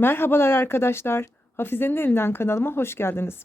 Merhabalar arkadaşlar. Hafize'nin elinden kanalıma hoş geldiniz.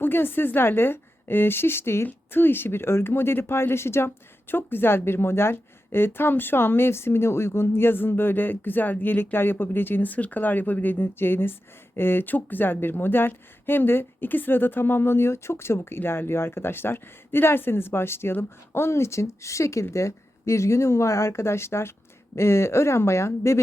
Bugün sizlerle e, şiş değil tığ işi bir örgü modeli paylaşacağım. Çok güzel bir model. E, tam şu an mevsimine uygun yazın böyle güzel yelekler yapabileceğiniz, hırkalar yapabileceğiniz e, çok güzel bir model. Hem de iki sırada tamamlanıyor. Çok çabuk ilerliyor arkadaşlar. Dilerseniz başlayalım. Onun için şu şekilde bir yünüm var arkadaşlar. E, ören bayan bebe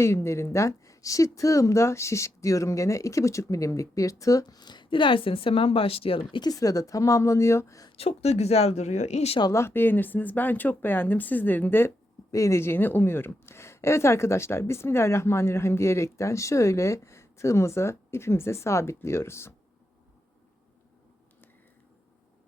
yünlerinden. Şi tığımda şiş diyorum gene. iki buçuk milimlik bir tığ. Dilerseniz hemen başlayalım. İki sırada tamamlanıyor. Çok da güzel duruyor. İnşallah beğenirsiniz. Ben çok beğendim. Sizlerin de beğeneceğini umuyorum. Evet arkadaşlar Bismillahirrahmanirrahim diyerekten şöyle tığımıza ipimize sabitliyoruz.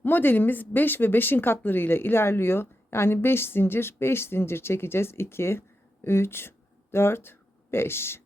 Modelimiz 5 ve 5'in katlarıyla ilerliyor. Yani 5 zincir 5 zincir çekeceğiz. 2 3 4 5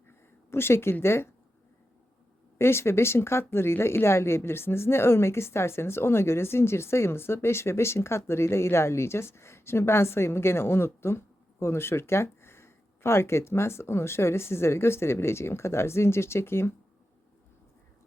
bu şekilde 5 ve 5'in katlarıyla ilerleyebilirsiniz. Ne örmek isterseniz ona göre zincir sayımızı 5 ve 5'in katlarıyla ilerleyeceğiz. Şimdi ben sayımı gene unuttum konuşurken. Fark etmez. Onu şöyle sizlere gösterebileceğim kadar zincir çekeyim.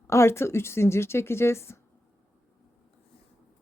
Artı 3 zincir çekeceğiz.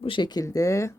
Bu şekilde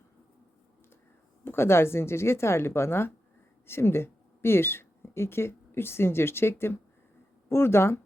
bu kadar zincir yeterli bana. Şimdi 1 2 3 zincir çektim. Buradan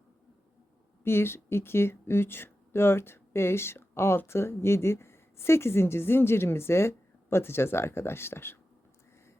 1, 2, 3, 4, 5, 6, 7, 8. zincirimize batacağız arkadaşlar.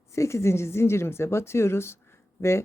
8. zincirimize batıyoruz ve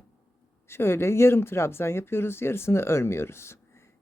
şöyle yarım trabzan yapıyoruz. Yarısını örmüyoruz.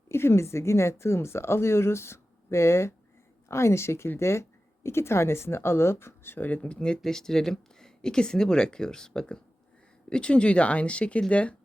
İpimizi yine tığımıza alıyoruz ve aynı şekilde iki tanesini alıp şöyle netleştirelim. İkisini bırakıyoruz. Bakın. Üçüncüyü de aynı şekilde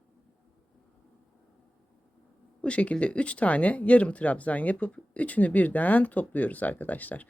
bu şekilde 3 tane yarım trabzan yapıp üçünü birden topluyoruz arkadaşlar.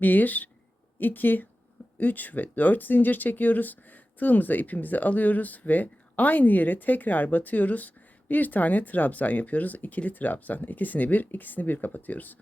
1, 2, 3 ve 4 zincir çekiyoruz. Tığımıza ipimizi alıyoruz ve aynı yere tekrar batıyoruz. Bir tane trabzan yapıyoruz. ikili trabzan. İkisini bir, ikisini bir kapatıyoruz.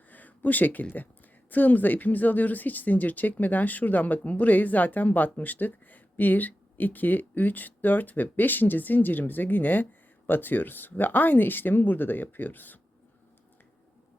Bu şekilde. Tığımıza ipimizi alıyoruz. Hiç zincir çekmeden şuradan bakın burayı zaten batmıştık. 1, 2, 3, 4 ve 5. zincirimize yine batıyoruz ve aynı işlemi burada da yapıyoruz.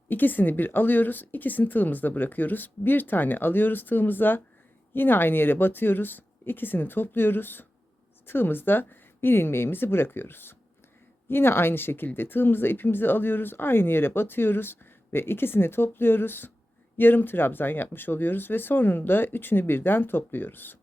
İkisini bir alıyoruz, ikisini tığımızda bırakıyoruz. Bir tane alıyoruz tığımıza, yine aynı yere batıyoruz. İkisini topluyoruz. Tığımızda bir ilmeğimizi bırakıyoruz. Yine aynı şekilde tığımıza ipimizi alıyoruz, aynı yere batıyoruz ve ikisini topluyoruz. Yarım trabzan yapmış oluyoruz ve sonunda üçünü birden topluyoruz.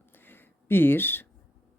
1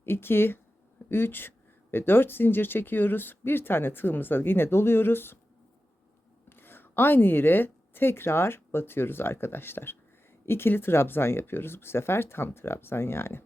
2 3 ve 4 zincir çekiyoruz. Bir tane tığımıza yine doluyoruz. Aynı yere tekrar batıyoruz arkadaşlar. İkili trabzan yapıyoruz bu sefer tam trabzan yani.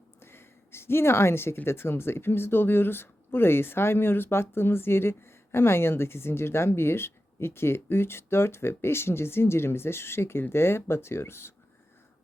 Yine aynı şekilde tığımıza ipimizi doluyoruz. Burayı saymıyoruz battığımız yeri. Hemen yanındaki zincirden 1, 2, 3, 4 ve 5. zincirimize şu şekilde batıyoruz.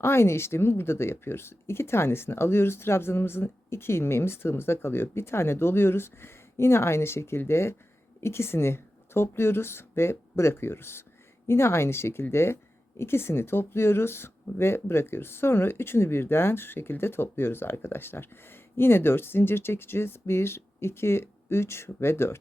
Aynı işlemi burada da yapıyoruz. İki tanesini alıyoruz trabzanımızın iki ilmeğimiz tığımızda kalıyor. Bir tane doluyoruz. Yine aynı şekilde ikisini topluyoruz ve bırakıyoruz. Yine aynı şekilde ikisini topluyoruz ve bırakıyoruz. Sonra üçünü birden şu şekilde topluyoruz arkadaşlar. Yine 4 zincir çekeceğiz. 1, 2, 3 ve 4.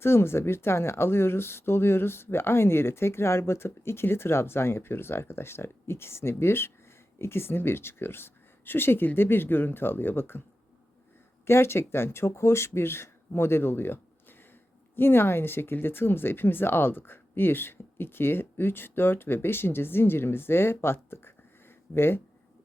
Tığımıza bir tane alıyoruz, doluyoruz ve aynı yere tekrar batıp ikili trabzan yapıyoruz arkadaşlar. İkisini bir, ikisini bir çıkıyoruz. Şu şekilde bir görüntü alıyor bakın. Gerçekten çok hoş bir model oluyor. Yine aynı şekilde tığımıza ipimizi aldık. 1, 2, 3, 4 ve 5. zincirimize battık. Ve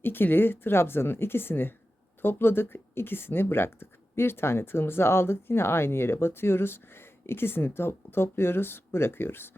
ikili trabzanın ikisini topladık, ikisini bıraktık. Bir tane tığımızı aldık. Yine aynı yere batıyoruz İkisini to topluyoruz, bırakıyoruz.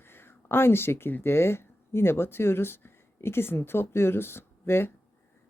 Aynı şekilde yine batıyoruz. İkisini topluyoruz ve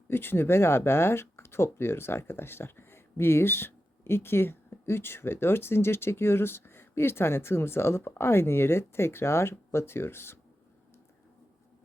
üçünü beraber topluyoruz arkadaşlar. 1, 2, 3 ve 4 zincir çekiyoruz. Bir tane tığımızı alıp aynı yere tekrar batıyoruz.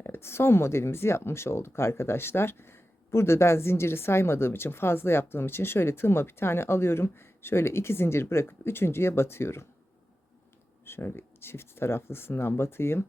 Evet, son modelimizi yapmış olduk arkadaşlar. Burada ben zinciri saymadığım için fazla yaptığım için şöyle tığıma bir tane alıyorum. Şöyle iki zincir bırakıp üçüncüye batıyorum. Şöyle çift taraflısından batayım.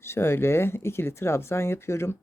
Şöyle ikili trabzan yapıyorum.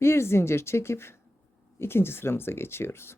Bir zincir çekip ikinci sıramıza geçiyoruz.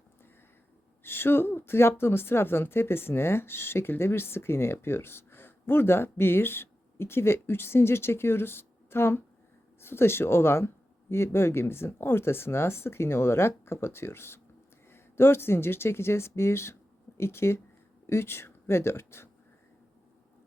Şu yaptığımız trabzanın tepesine şu şekilde bir sık iğne yapıyoruz. Burada 1, 2 ve 3 zincir çekiyoruz. Tam su taşı olan bölgemizin ortasına sık iğne olarak kapatıyoruz. 4 zincir çekeceğiz. 1, 2, 3 ve 4.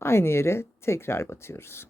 Aynı yere tekrar batıyoruz.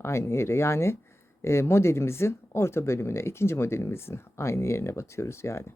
Aynı yere yani e, modelimizin orta bölümüne, ikinci modelimizin aynı yerine batıyoruz yani.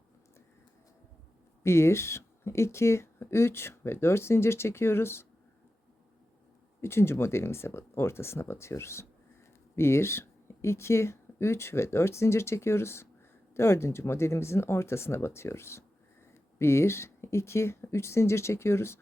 1, 2, 3 ve 4 zincir çekiyoruz. Üçüncü modelimize ortasına batıyoruz. 1, 2, 3 ve 4 zincir çekiyoruz. Dördüncü modelimizin ortasına batıyoruz. 1, 2, 3 zincir çekiyoruz.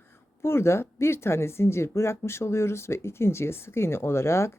Burada bir tane zincir bırakmış oluyoruz ve ikinciye sık iğne olarak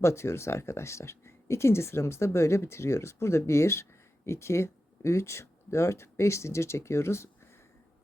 batıyoruz arkadaşlar. İkinci sıramızda böyle bitiriyoruz. Burada 1, 2, 3, 4, 5 zincir çekiyoruz.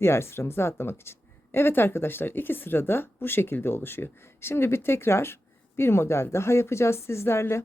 Diğer sıramıza atlamak için. Evet arkadaşlar iki sırada bu şekilde oluşuyor. Şimdi bir tekrar bir model daha yapacağız sizlerle.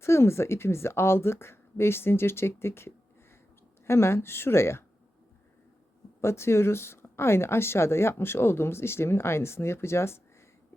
Tığımıza ipimizi aldık. 5 zincir çektik. Hemen şuraya batıyoruz. Aynı aşağıda yapmış olduğumuz işlemin aynısını yapacağız.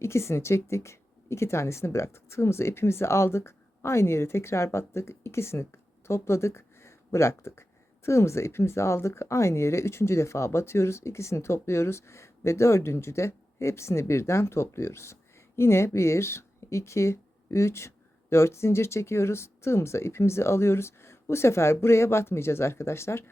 İkisini çektik. iki tanesini bıraktık. Tığımıza ipimizi aldık. Aynı yere tekrar battık. İkisini topladık. Bıraktık. Tığımıza ipimizi aldık. Aynı yere üçüncü defa batıyoruz. İkisini topluyoruz. Ve dördüncü de hepsini birden topluyoruz. Yine bir, iki, üç, dört zincir çekiyoruz. Tığımıza ipimizi alıyoruz. Bu sefer buraya batmayacağız arkadaşlar.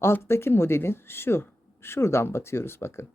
Alttaki modelin şu şuradan batıyoruz bakın.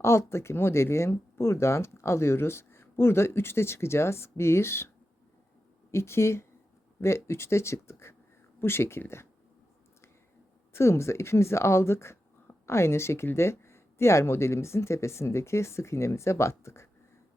Alttaki modelin buradan alıyoruz. Burada 3'te çıkacağız. 1 2 ve 3'te çıktık. Bu şekilde. Tığımıza ipimizi aldık. Aynı şekilde diğer modelimizin tepesindeki sık iğnemize battık.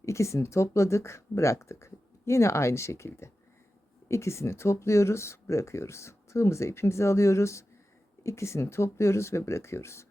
İkisini topladık, bıraktık. Yine aynı şekilde. İkisini topluyoruz, bırakıyoruz. Tığımıza ipimizi alıyoruz. İkisini topluyoruz ve bırakıyoruz.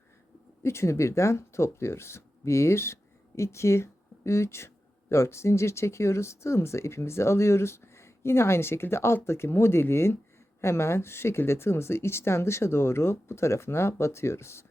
Üçünü birden topluyoruz. 1, 2, 3, 4 zincir çekiyoruz. Tığımıza ipimizi alıyoruz. Yine aynı şekilde alttaki modelin hemen şu şekilde tığımızı içten dışa doğru bu tarafına batıyoruz.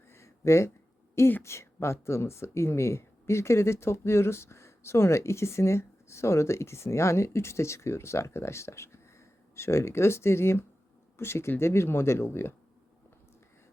Ve ilk battığımız ilmeği bir kere de topluyoruz. Sonra ikisini sonra da ikisini yani üçte çıkıyoruz arkadaşlar. Şöyle göstereyim. Bu şekilde bir model oluyor.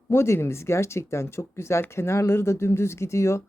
Modelimiz gerçekten çok güzel. Kenarları da dümdüz gidiyor.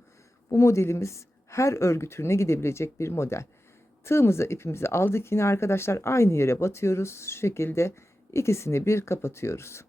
Bu modelimiz her örgü türüne gidebilecek bir model. Tığımızı ipimizi aldık yine arkadaşlar aynı yere batıyoruz. Şu şekilde ikisini bir kapatıyoruz.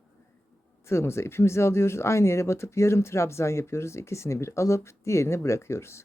Tığımıza ipimizi alıyoruz. Aynı yere batıp yarım trabzan yapıyoruz. İkisini bir alıp diğerini bırakıyoruz.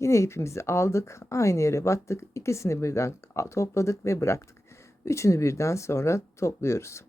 Yine ipimizi aldık. Aynı yere battık. İkisini birden topladık ve bıraktık. Üçünü birden sonra topluyoruz.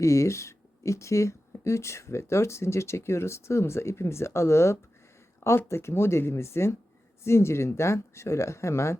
1, 2, 3 ve 4 zincir çekiyoruz. Tığımıza ipimizi alıp alttaki modelimizin zincirinden şöyle hemen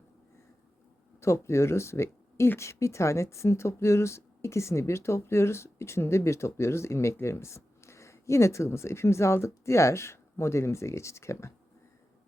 topluyoruz ve ilk bir tanesini topluyoruz. ikisini bir topluyoruz. Üçünü de bir topluyoruz ilmeklerimiz. Yine tığımıza ipimizi aldık. Diğer modelimize geçtik hemen.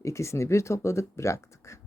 İkisini bir topladık bıraktık.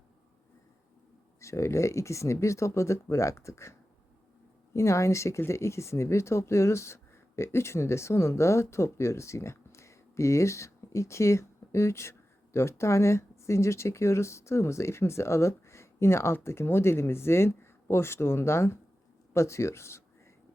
Şöyle ikisini bir topladık bıraktık. Yine aynı şekilde ikisini bir topluyoruz ve üçünü de sonunda topluyoruz yine. 1 2 3 4 tane zincir çekiyoruz. Tığımızı ipimizi alıp yine alttaki modelimizin boşluğundan batıyoruz.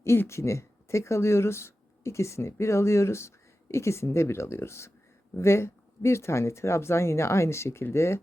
İlkini tek alıyoruz. ikisini bir alıyoruz. ikisini de bir alıyoruz. Ve bir tane trabzan yine aynı şekilde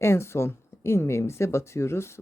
en son ilmeğimize batıyoruz.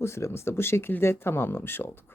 Bu sıramızda bu şekilde tamamlamış olduk.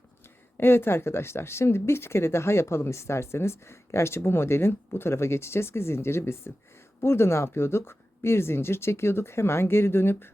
Evet arkadaşlar şimdi bir kere daha yapalım isterseniz. Gerçi bu modelin bu tarafa geçeceğiz ki zinciri bitsin. Burada ne yapıyorduk? Bir zincir çekiyorduk. Hemen geri dönüp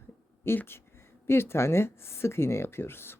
ilk bir tane sık iğne yapıyoruz.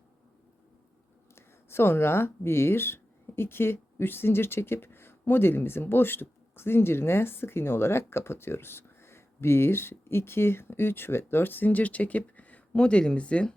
Sonra 1, 2, 3 zincir çekip modelimizin boşluk zincirine sık iğne olarak kapatıyoruz. 1, 2, 3 ve 4 zincir çekip modelimizin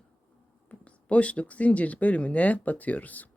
boşluk zincir bölümüne batıyoruz.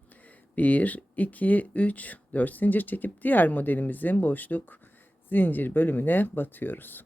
1, 2, 3, 4 zincir çekip diğer modelimizin boşluk zincir bölümüne batıyoruz.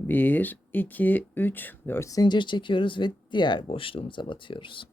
1, 2, 3, 4 zincir çekiyoruz ve diğer boşluğumuza batıyoruz.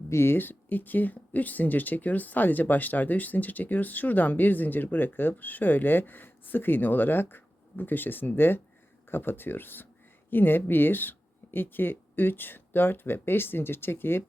1, 2, 3 zincir çekiyoruz. Sadece başlarda 3 zincir çekiyoruz. Şuradan bir zincir bırakıp şöyle sık iğne olarak bu köşesinde kapatıyoruz. Yine 1, 2, 3, 4 ve 5 zincir çekip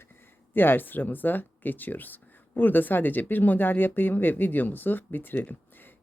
diğer sıramıza geçiyoruz. Burada sadece bir model yapayım ve videomuzu bitirelim.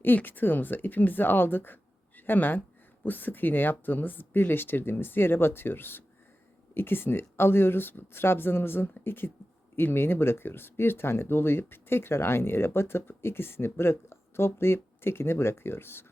İlk tığımıza ipimizi aldık. Hemen bu sık iğne yaptığımız birleştirdiğimiz yere batıyoruz. İkisini alıyoruz. Trabzanımızın iki ilmeğini bırakıyoruz. Bir tane dolayıp tekrar aynı yere batıp ikisini bırak toplayıp tekini bırakıyoruz.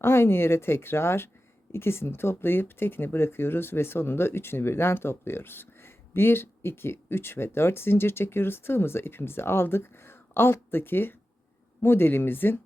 Aynı yere tekrar ikisini toplayıp tekini bırakıyoruz ve sonunda üçünü birden topluyoruz. 1, 2, 3 ve 4 zincir çekiyoruz. Tığımıza ipimizi aldık. Alttaki modelimizin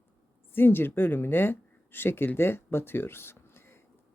zincir bölümüne şu şekilde batıyoruz.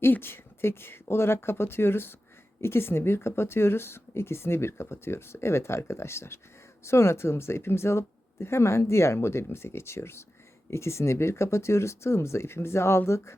İlk tek olarak kapatıyoruz. İkisini bir kapatıyoruz. ikisini bir kapatıyoruz. Evet arkadaşlar. Sonra tığımıza ipimizi alıp hemen diğer modelimize geçiyoruz. İkisini bir kapatıyoruz. Tığımıza ipimizi aldık.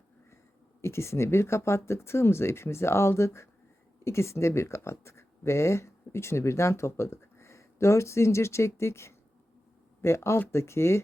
İkisini bir kapattık. Tığımıza ipimizi aldık. İkisini de bir kapattık. Ve üçünü birden topladık. 4 zincir çektik. Ve alttaki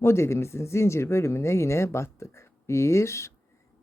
modelimizin zincir bölümüne yine battık. 1,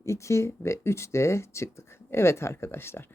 2 ve 3 de çıktık. Evet arkadaşlar.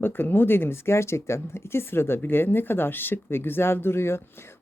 Bakın modelimiz gerçekten iki sırada bile ne kadar şık ve güzel duruyor.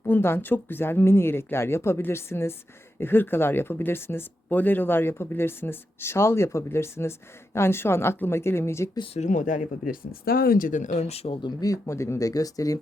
Bundan çok güzel mini yelekler yapabilirsiniz. E, Hırkalar yapabilirsiniz. Bolerolar yapabilirsiniz. Şal yapabilirsiniz. Yani şu an aklıma gelemeyecek bir sürü model yapabilirsiniz. Daha önceden örmüş olduğum büyük modelimi de göstereyim.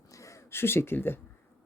Şu şekilde.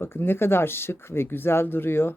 Bakın ne kadar şık ve güzel duruyor.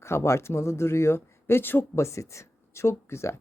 Kabartmalı duruyor. Ve çok basit. Çok güzel.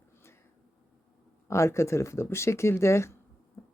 Arka tarafı da bu şekilde.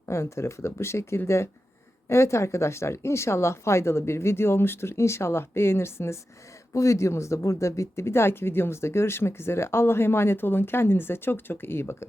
Ön tarafı da bu şekilde. Evet arkadaşlar inşallah faydalı bir video olmuştur. İnşallah beğenirsiniz. Bu videomuz da burada bitti. Bir dahaki videomuzda görüşmek üzere. Allah'a emanet olun. Kendinize çok çok iyi bakın.